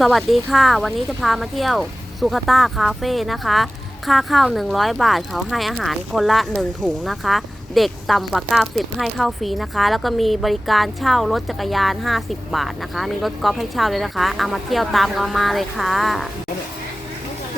สวัสดีค่ะ วันนี้จะพามาเที่ยวสุขต้าคาเฟ่นะคะ ค่าเข้า100 บาทเขาให้อาหารคนละ 1 ถุงนะคะ เด็กต่ำกว่า 90 ให้เข้าฟรีนะคะ แล้วก็มีบริการเช่ารถจักรยาน 50 บาทนะคะ มีรถกอล์ฟให้เช่าเลยนะคะ เอามาเที่ยวตามกันมาเลยค่ะ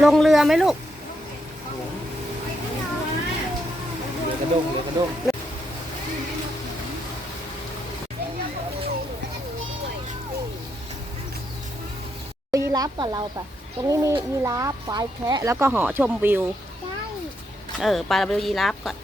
ลงเรือไหมลูกเรือกระด้งเรือกระด้ง ราฟกับเราปะตรงนี้มียีราฟควายแคะแล้วก็หอชมวิวเออไปเราไปดูยีราฟก่อน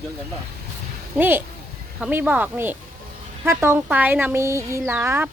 เยอะกันเปล่านี่ เขามีบอกนี่ ถ้าตรงไปนะมียีราฟ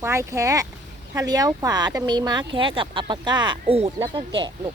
ควายแคะถ้าเลี้ยวขวาจะมีม้าแคะกับอัปปะก้าอูดแล้วก็แกะลูก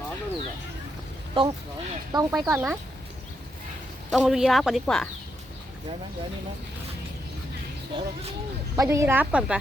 ร้อนก็ดูแบบตรงร้อนไงตรงไปก่อนนะ ตรงไปดูยีราฟก่อนดีกว่าย้ายนะย้ายนี่นะย้ายนะ ไปดูยีราฟก่อนปะ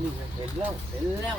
นี่ไงเห็นแล้วเห็นแล้ว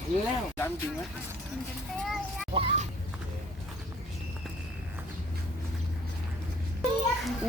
เห็นแล้วดังจริงไหม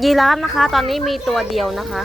ยีราฟนะคะ ตอนนี้มีตัวเดียวนะคะ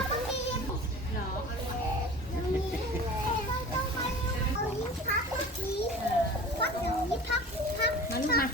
มาลูกมา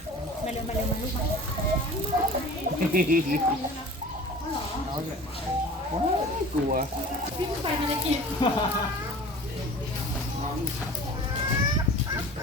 มาเร็วมาเร็วมาลูกมา เอาเนี่ยว้าย กลัวพี่ไปมาเลยกิน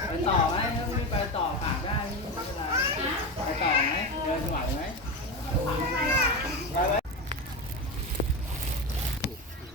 ไปต่อไหมถ้าไม่ไปต่อผ่านได้ไม่เป็นไรไปต่อไหมเดินไหวไหมไปไหม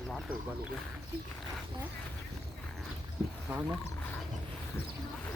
ร้อนตื่นก่อนลูกเลยร้อนไหม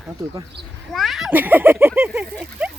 ร้อนตื่นก่อน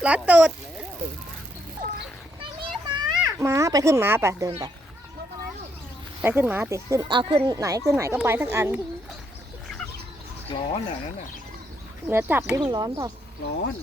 ล้อตูด ม้าไปขึ้นม้าไปเดินไปไปขึ้นม้าติขึ้นเอาขึ้นไหนขึ้นไหนก็ไปทั้งอัน ร้อนอะนั่นน่ะเหนือจับดิมันร้อนเปล่าร้อน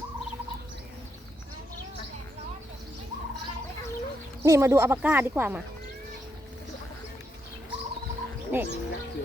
นี่มาดูอัปปะก้าดีกว่ามานี่เ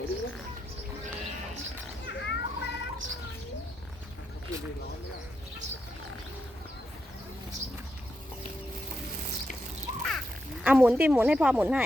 อาหมุนติหมุนให้พอหมุนให้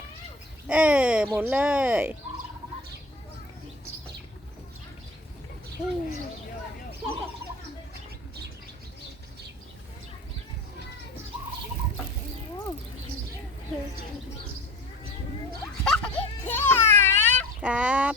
เออ หมุนเลยครับ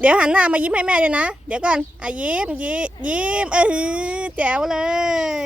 เดี๋ยวหันหน้ามายิ้มให้แม่ด้วยนะ เดี๋ยวก่อนอะยิ้มยิ้มยิ้มเออหือแจ๋วเล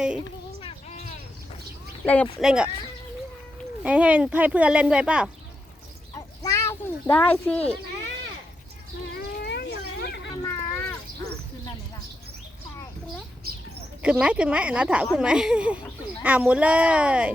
ย เล่นกับเล่นกับให้ให้ให้เพื่อนเล่นด้วยเปล่า ได้สิได้สิมาขึ้นไหมขึ้นไหมอะนะถามขึ้นไหมอ่าหมุนเลย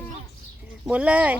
หมุนเลย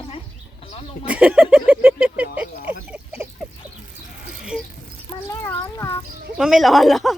มันไม่ร้อนหรอกมันไม่ร้อนหรอก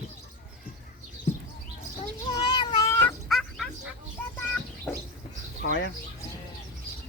มันแห้งแล้วอะอะอะจะตัก พอยัง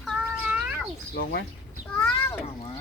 พอแล้วลงไหมร้องเอามา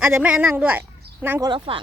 อะเดี๋ยวแม่นั่งด้วย นั่งคนละฝั่ง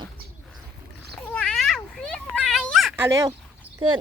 แล้วขึ้นไปอะอะเร็ว ขึ้น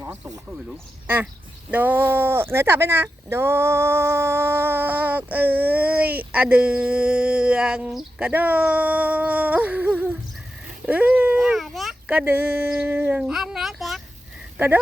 ร้อนตูดก็ไม่รู้อะโดเนื้อจับไปนะโดกเอ้ยอะเดืองกระโดกเอ้ยกระเดืองอันนั้นแจ๊ กระโด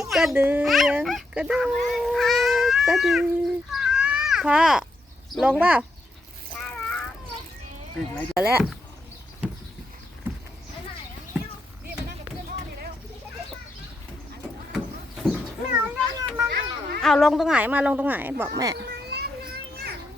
กกระเดืองกระโดกกระเดืองพ่อลงเปล่าเฮ้ยไหนเดี๋ยวแล้วเอาลงตรงไหนมาลงตรงไหนบอกแม่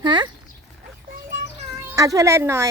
ฮะเอาช่วยเล่นหน่อย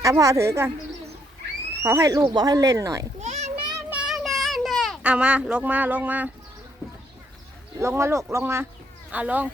เอาพ่อถือก่อนเขาให้ลูกบอกให้เล่นหน่อย เอามาลงมาลงมา ลงมาลูกลงมาเอาลง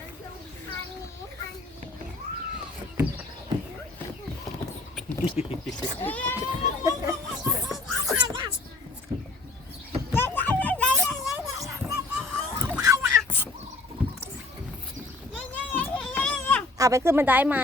เอาไปขึ้นบันไดไหม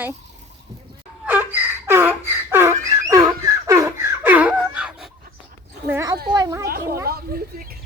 เหนือเอากล้วยมาให้กินนะ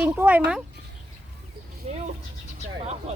กินกล้วยมั้ง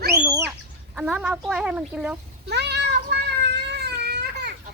ไม่รู้อะอันนั้นมาเอากล้วยให้มันกินเร็วไม่เอามา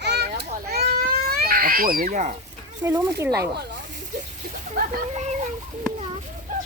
พอแล้วพอแล้วเอากล้วยหรือย่าไม่รู้มันกินอะไรวะ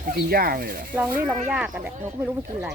มันกินหญ้าไหมเหรอลองดิลองยากกันแหละหนูก็ไม่รู้มันกินอะไร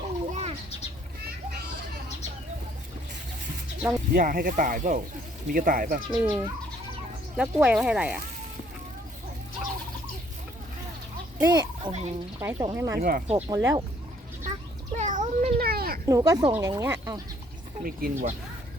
หญ้าให้กระต่ายเปล่ามีกระต่ายเปล่ามีแล้วกล้วยไว้ให้อะไรอะ นี่โอ้โหไปส่งให้มันหกหมดแล้วไม่เอาไม่ไม่อะหนูก็ส่งอย่างเงี้ยเอาไม่กินว่ะ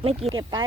ไม่กินเก็บไป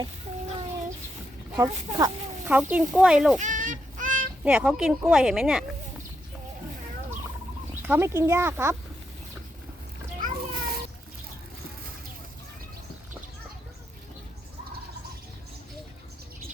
เขาเขาเขากินกล้วยลูก เนี่ยเขากินกล้วยเห็นไหมเนี่ยเขาไม่กินหญ้าครับ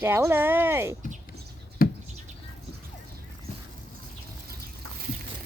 แจ๋วเลย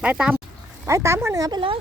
ไปตาม ไปตามพ่อเหนือไปเลย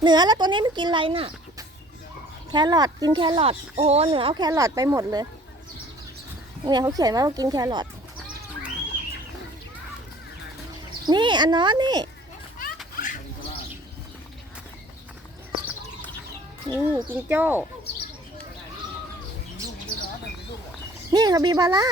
เหนือแล้วตัวนี้มันกินอะไรน่ะ แครอทกินแครอทโอ้เหนือเอาแครอทไปหมดเลยเนี่ยเขาเขียนว้ว่ากินแครอทนี่อันน้อนนี่นี่จิงโจ้ นี่คาบิบาร่า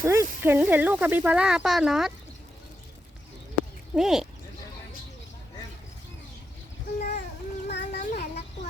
เฮ้ยเห็นเห็นลูกคาบิบาร่าป้าน็อตนี่มาน้ำแข็นักกลัว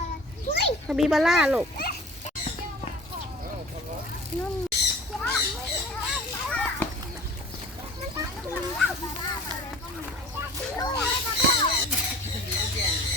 คาบิบาร่าลูก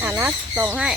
อ่านะส่งให้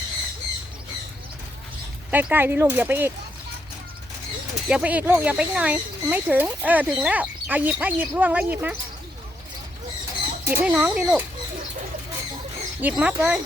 ใกล้ๆที่ลูกอย่าไปอีก อย่าไปอีกลูกอย่าไปอีกหน่อย ไม่ถึง เออถึงแล้วเอาหยิบมาหยิบร่วงแล้วหยิบมาหยิบให้น้องดิลูก หยิบมัดเลย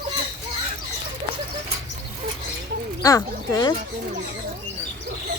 อะถือ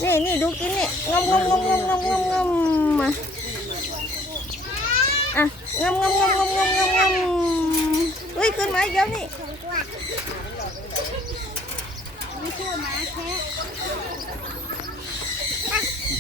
นี่นี่ดูกินนี่งมงมงมงมงมงมงมมาอะงมงมงมงมงมงมเฮ้ยขึ้นมาอีกแล้วนี่ ไม่เชื่อมาแค่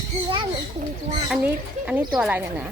เชื่อหรือคุณกลัวอันนี้อันนี้ตัวอะไรเนี่ยนะ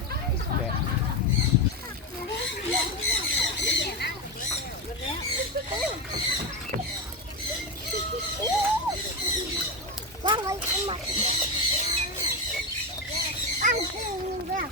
ว่าไงคุณหมอตั้งชื่อแบบ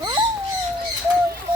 โอ้โห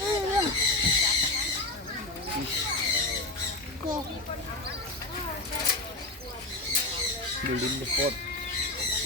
อืมดู ลิ้นโคตร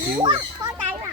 คิ้วว้าเข้าใจป่ะ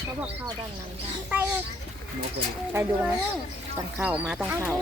เขาบอกเข้าด้านนั้นได้ไปเลยนกคนไปดูไหมต้องเข้ามาต้องเข้า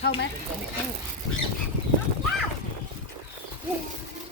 เข้าไหม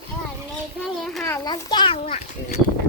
เออในแค่อาหารน้ำแก้วอะ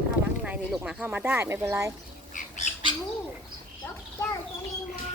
เข้ามาข้างในนี่ลูกมาเข้ามาได้ไม่เป็นไร นี่น้ำแก้วจะมีมา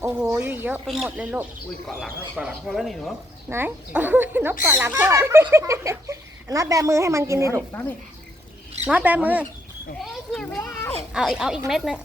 โอ้โหเยอะไปหมดเลยลูกอุ้ยเกาะหลังเกาะหลังพอแล้วนี่เนาะไหนโอ้ยนกเกาะหลังพ่อน็อตแบมือให้มันกินดิลูกน้ำนี่น็อตแบมือเอ้ยคิวไม่ได้เอาอีกเอาอีกเม็ดหนึง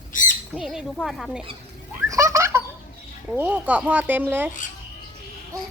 นี่นี่ดูพ่อทำเนี่ยโอ้เกาะพ่อเต็มเลย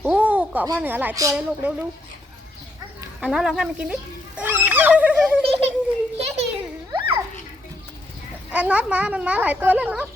โอ้เกาะพ่อเหนือหลายตัวเลยลูกเร็วเร็วอันนั้นลองให้มันกินดิอันน็อตมามันมาหลายตัวแล้วเนาะ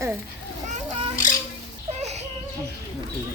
เออ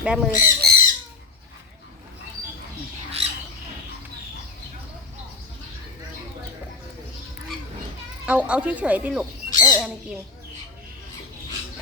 แบมือ เอาเอาเฉยๆที่ลูก เออให้มันกิน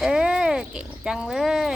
เออ เก่งจังเลย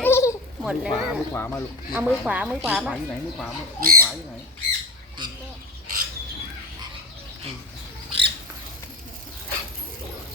หมดมือแล้ขวาวมือขวามาลูกเอามือขวามือขวา มือขวามา อยู่ไหนมือขวามือขวาอยู่ไหน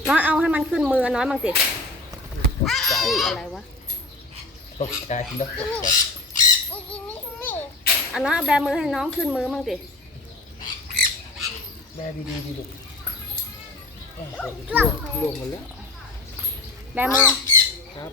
น้อยเอาให้มันขึ้นมือน้อยบางสิ อุ้ยอะไรวะตกใจคุณตกใจกินนี่นี่อันน้อยเอาแบมือให้น้องขึ้นมือบ้างสิแม่ดีๆดีลูกกล่องรวมหมดแล้วแบมือครับ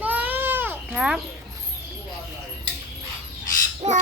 แม่ครับเดี๋ย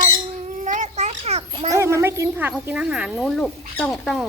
วน้อยอยากไปผักมันเอ้ยมันไม่กินผักมันกินอาหารนู้นลูกต้องต้อง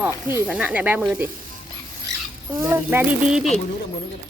บอกพี่เขานะเนี่ยแบมือสิ แบดีดีๆดิมือนู้นมือนู้น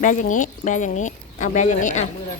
แบอย่างนี้ แบอย่างนี้เอาแบอย่างนี้อะมือเลย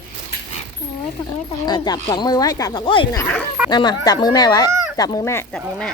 โอ้ยตรงนี้ตรงอะนี้จับสองมือไว้จับสองโอ้ยน่ะนั่นมาจับมือแม่ไว้ จับมือแม่ จับมือแม่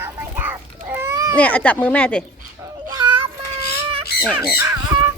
เนี่ยอะจับมือแม่สิเนี่ยเนี่ย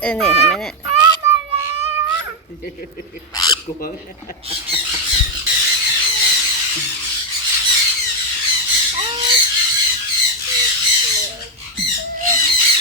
เออเนี่ยเห็นไหมเนี่ย กลัว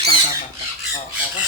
ปาปาปาปาออกออกปะ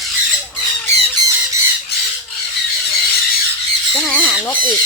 จะให้อาหารนกอีก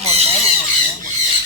หมดแล้วหมดแล้วหมดแล้ว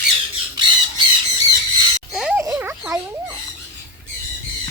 เอ้ยไอ้ฮักใครวะเนี่ย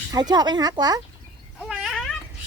ใครชอบไอ้ฮักวะ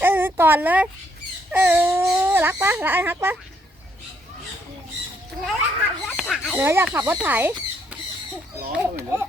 เออก่อนเลย เออรักปะรักไอ้ฮักปะเหนืออยากขับรถไถร้อนเลยเลย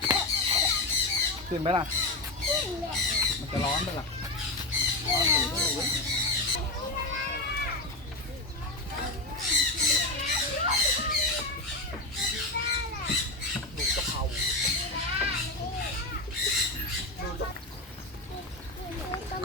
ขึ้นไหมล่ะ มันจะร้อนไหมล่ะ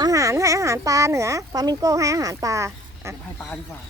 อาหารให้อาหารปลาเหนือฟลามิงโก้ให้อาหารปลาให้ปลาดีกว่า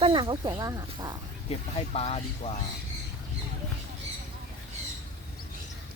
ต้นน่ะเขาเขียนว่าอาหารปลาเก็บให้ปลาดีกว่า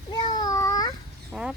เดี๋ยวเหรอครับ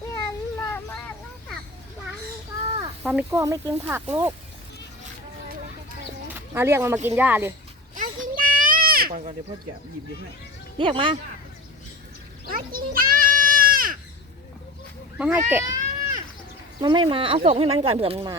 เดี๋ยวมามาต้องขับร้านก็ฟลามิงโก้ไม่กินผักลูกมาเรียกมันมากินหญ้าดิอยากกินยาก่อนก่อนเดี๋ยวพ่อแกะหยิบหยิบให้เรียกมาอยากกินยามาให้แกะ มันไม่มา เอาส่งให้มันก่อนเผื่อมันมา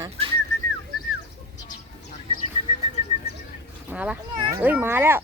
มาปะเอ้ยมาแล้ว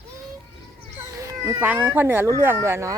มันฟังพ่อเหนือรู้เรื่องด้วยเนาะ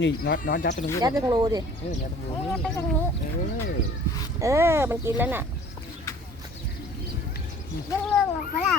นี่น็อตน็อตยัดไปตรงนี้ยัดจังรูดิเออยัดตรงนี้เนี่ยไปตรงนี้เออเออ มันกินแล้วน่ะเรื่องเรื่องของเขาเรา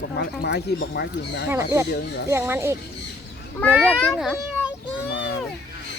บอกไม้ไม้ที่บอกไม้ที่ไม้ให้มันไม้เรียกเดียวนี่เหรอเรียกมันอีก เดี๋ยวเรียกจริงเหรอมาเลย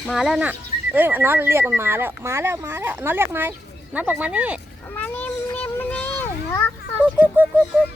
มาแล้วน่ะ เอ้ยน้องเรียกมันมาแล้ว มาแล้วมาแล้วน้องเรียกไหมน้องบอกมานี่มานี่นี่มานี่เนาะกุ๊กกุ๊กกุ๊กกุ๊กกุ๊ก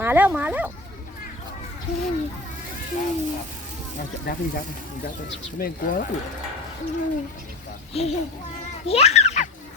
มาแล้วมาแล้วเอายัดที่ยัดยัดไปไม่กลัวแล้ว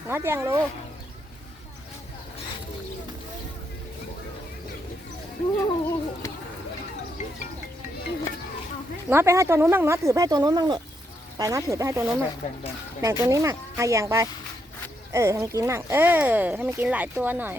น้องเจียงรู้ น้องไปให้ตัวนู้นบ้างน้องถือไปให้ตัวนู้นบ้างหนูไปน้องถือไปให้ตัวนู้นบ้างแบ่งแบ่งแบ่งตัวนี้มั่งเอาแยงไป เออให้มันกินมั่งเออ ให้มันกินหลายตัวหน่อย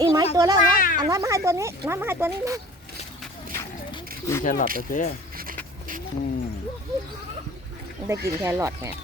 อีกไหมตัวแล้วน้อยเอาน้อยมาให้ตัวนี้น้อยมาให้ตัวนี้นี่กินแครอทไปเซ่อืมมันได้กินแครอทเนี่ย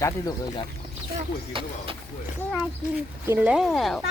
ยัดที่ลูกเออยัดเมื่อไรกินกินแล้วไป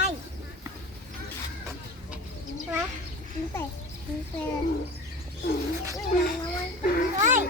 มากินไปกินไปเฮ้ย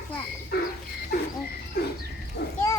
เจ้า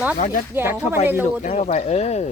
น็อตน็อตยัดแยยังดเข้าเข้าไปไปในดิรูลูกดิยัดเข้าไปเออ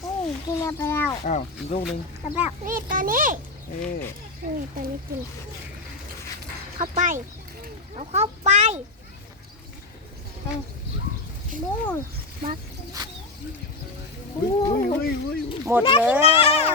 เฮ้ยกินไปแล้วอ้าวอีกลูกหนึงแต่แบบนี่ตัวนี้เออ นี่ตัวนี้กิน เข้าไปเอาเข้าไป เอ้ยมูบักอุ้ยอุ้ยอุ้ยหมดเล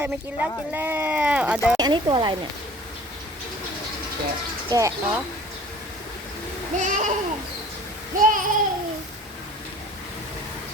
ยไม่กินแล้วกินแล้วเอาเดี๋ยวอันนี้ตัวอะไรเนี่ย แกะเหรอเด้เด้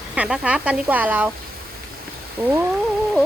อาหารปลาคาร์ฟกันดีกว่าเราโอ้โห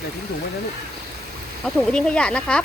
เดี๋ยวทิ้งถุงไว้นะลูกเอาถุงไปทิ้งขยะนะครับ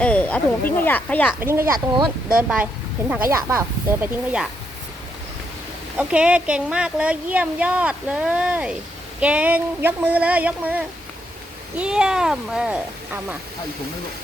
เออ เอาถุงไปทิ้งขยะ ขยะไปทิ้งขยะตรงโน้น เดินไป เห็นถังขยะเปล่า เดินไปทิ้งขยะ โอเค เก่งมากเลย เยี่ยมยอดเลย เก่ง ยกมือเลย ยกมือ เยี่ยม เออ เอามาเอาอีกถุงนึงลูก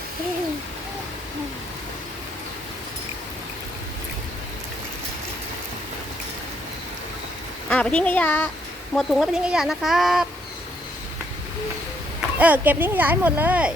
อ่าไปทิ้งขยะ หมดถุงแล้วไปทิ้งขยะนะครับ เออ เก็บทิ้งขยะให้หมดเลย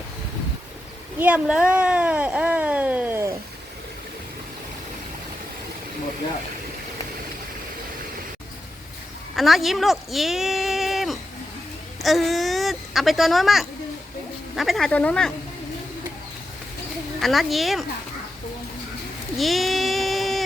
เยี่ยมเลย เออ หมดแล้ว อันน้อยยิ้มลูกยิ้มเออเอาไปตัวโน้นมั่งน้าไปถ่ายตัวโน้นมั่งอันน้อยยิ้ม ยิ้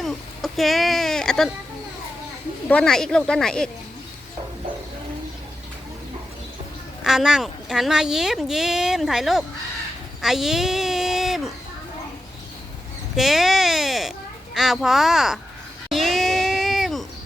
ม โอเคอะตัวตัวไหนอีกลูกตัวไหนอีกอ่านั่งหันมายิ้มยิ้มถ่ายรูปอะยิ้ม โอเคอ่าพอ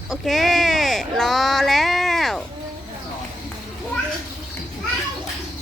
โอเค รอแล้ว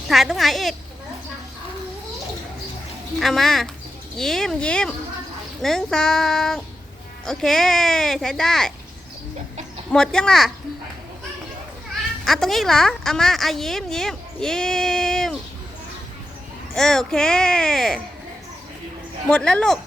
ถ่ายตรงไหนอีกเอามา ยิ้มยิ้มหนึ่งสองโอเค ใช้ได้ หมดยังล่ะเอาตรงนี้เหรอเอามาเอายิ้มยิ้มยิ้มเออโอเค หมดแล้วลูก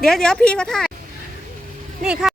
เดี๋ยวเดี๋ยวพี่เขาถ่าย นี่ค่ะ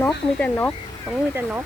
น กมีแต่นกตรงนี้มีแต่นก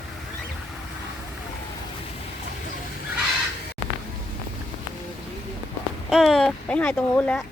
เออ ไปหายตรงนู้นแล้ว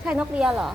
ใช่นกเรียเหรอ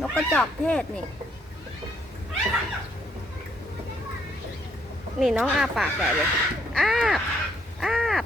นกกระจอกเทศนี่ นี่น้องอาปากแกะเลยอาบอาบ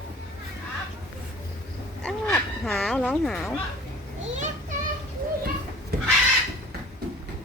อาบหาวน้องหาว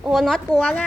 โอ้น็อตกลัวไง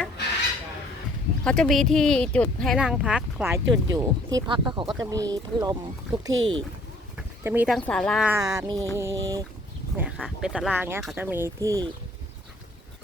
เขาจะมีที่จุดให้นั่งพักหลายจุดอยู่ ที่พักก็เขาก็จะมีพัดลมทุกที่ จะมีทั้งศาลา มีเนี่ยค่ะ เป็นศาลาเงี้ยเขาจะมีที่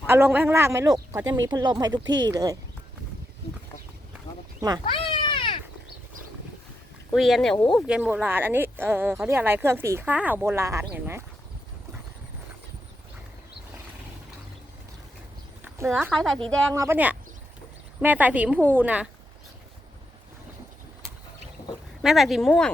เอาลงไปข้างล่างไหมลูกเขาจะมีพัดลมให้ทุกที่เลย มา เกวียนเนี่ยโอ้โหเกวียนโบราณ อันนี้เออเขาเรียกอะไรเครื่องสีข้าวโบราณเห็นไหมเหนือใครใส่สีแดงมาปะเนี่ย แม่ใส่สีชมพูนะแม่ใส่สีม่วง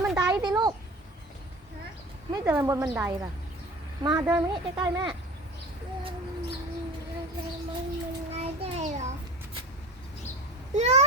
นบันไดสิลูก ไม่เดินบนบันไดล่ะ มาเดินมานี่ใกล้ๆแม่มันมันง่ายได้เหรอเนาะ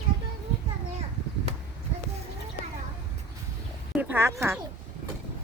เราจะรู้กันเนี่ยเราจะรู้กันเหรอที่พักค่ะ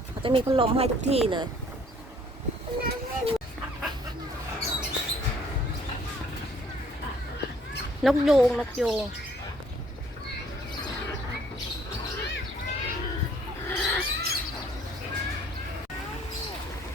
เขาจะมีพัดลมให้ทุกที่เลย นกยูงนกยูง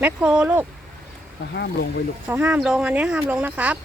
แมคโครลูกเขาห้ามลงไปลูกเขาห้ามลงอันนี้ห้ามลงนะครับ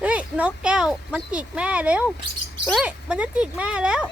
เฮ้ยนกแก้วมันจิกแม่เร็ว เฮ้ยมันจะจิกแม่แล้ว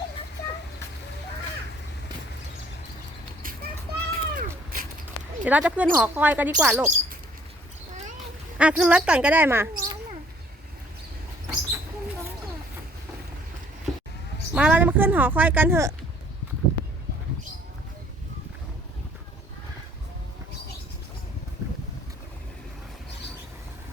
เดี๋ยวเราจะขึ้นหอคอยกันดีกว่าลูก อะขึ้นรถก่อนก็ได้มา มาเราจะมาขึ้นหอคอยกันเถอะ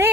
นี่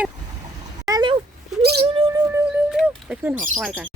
มาเร็วเร็วเร็วเร็วเร็วเร็วเร็วไปขึ้ นหอคอยกัน